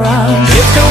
around. It's so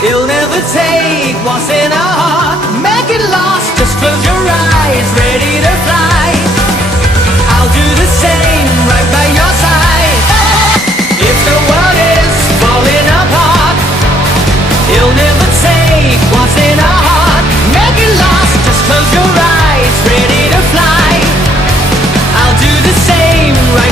You'll never take what's in our heart. Make it last, just close your eyes, ready to fly.